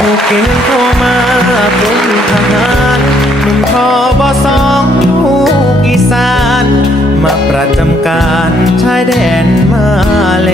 ผู้เก่งโทรมาเป็นทหารหนุ่มทอบสองลูกอีสาน มาประจำการชายแดนมาเล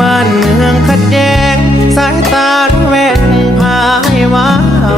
บ้านเมืองขัดแย้งสายตาแวงพายวา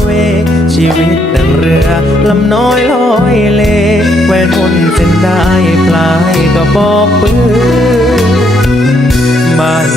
เว ชีวิตดังเรือลำน้อยลอยเลแควนพ้นเส้นได้ปลายก็บอกปืนบ้าน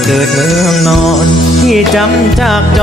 เกิดเมืองนอน ที่จำจากจ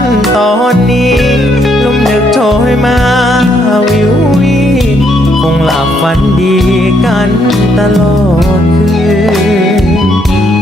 รตอนนี้ลมดึกโชยมาวิววีคงหลับฝันดีกันตลอดคืน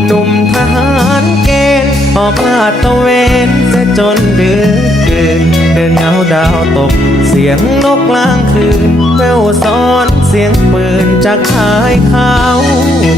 หนุ่มทหารเกณฑ์ออกลาดตระเวนเสียจนดึกเกินเดินเงาดาวตก เสียงนกกลางคืนแววซ้อนเสียงปืนจากชายเขา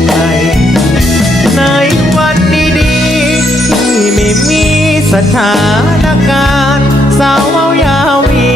ไกลใน สถานการณ์สาวเว้ายาววี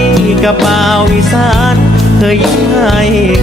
กับบ่าวอีสานเคยยิ้มให้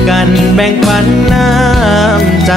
กันแบ่งปันน้ำใจ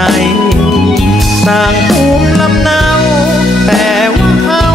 ต่างภูมิลำเนาแต่ว่าเขา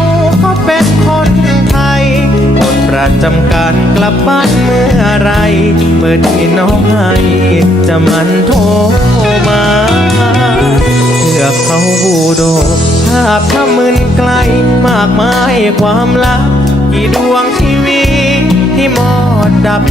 ก็เป็นคนไทยหมดประจำการกลับบ้านเมื่อไร เมื่อที่น้องให้จะมันโทรมาาพถ้ามึนไกล มากมายความลับ กี่ดวงชีวิตที่หมอดดับ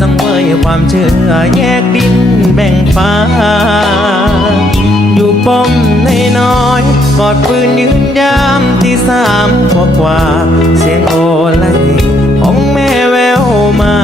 สังเวยความเชื่อแยกดินแบ่งฟ้า อยู่ป้อมในน้อย กอดปืนยืนยามที่สามกว่ากว่า เสียงโอไลของแม่แววมา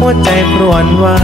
หัวใจครวญว่า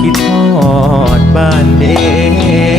คิดทอดบ้านเด็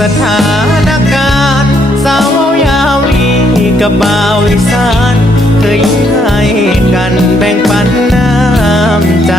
สถานการณ์สาวยาวีกับบ่าวอีสานเคยยิ้มให้กันแบ่งปันน้ำใจ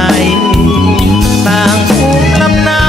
ต่างภูมิลำเนา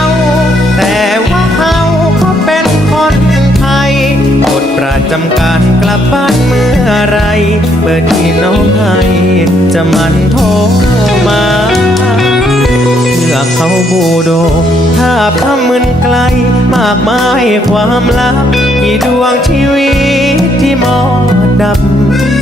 แต่ว่าเขาก็เป็นคนไทยกดประจำการกลับบ้านเมื่อไร เบอร์ที่น้องให้จะมันโทรมา เพื่อเขาบูโดภาพถ้ามึนไกล มากมายความลับกี่ดวงชีวิตที่มอดับ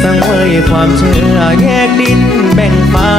สังเวยความเชื่อแยกดินแบ่งฟ้า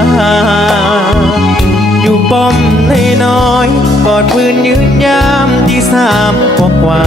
อยู่ป้อมในน้อยกอดปืนยืนยามที่สามกว่ากว่า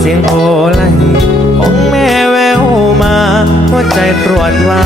เสียงโอไลของแม่แววมาหัวใจครวญว่า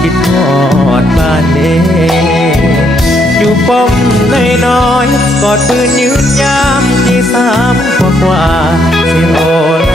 คิดทอดบ้านเอง อยู่ป้อมในน้อยกอดปืนยืนยามที่สามกว่ากว่าเสียงโอไล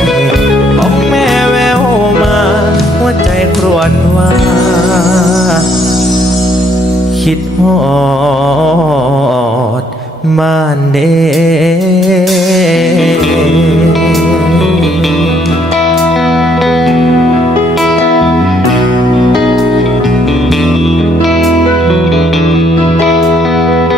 ของแม่แววมา หัวใจครวญว่า คิดฮอดบ้านเด็ก